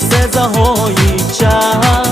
все загоїть час.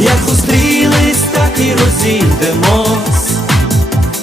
Як зустрілись, так і розійдемось,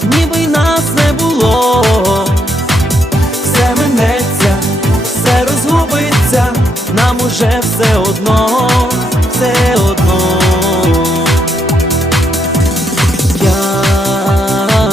ніби й нас не було. Все минеться, все розгубиться, нам уже все одно, все одно.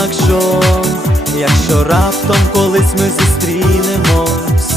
Якщо, якщо раптом колись ми зустрінемось,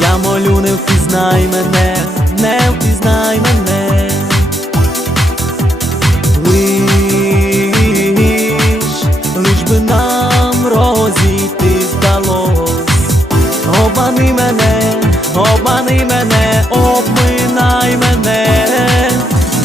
я молю, не впізнай мене, пам'ятай мене. Лиш, лиш би нам розійти здалось. Обмани мене, обмани мене, обминай мене.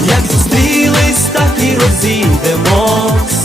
Як зустрілись, так і розійдемось.